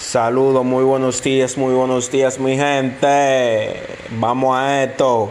Saludos, muy buenos días, muy buenos días, mi gente. Vamos a esto.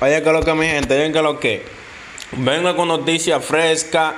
Oye, que lo que mi gente, oye, que lo que. Vengo con noticias frescas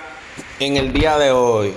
en el día de hoy.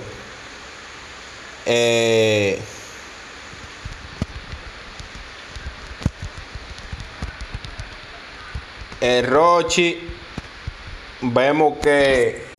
Eh, el Rochi, vemos que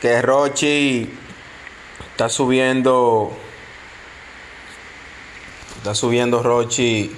Que Rochi está subiendo. Está subiendo Rochi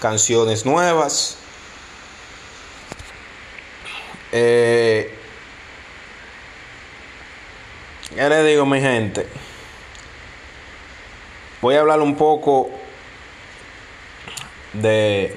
canciones nuevas. Eh, ¿Qué le digo, mi gente? Voy a hablar un poco de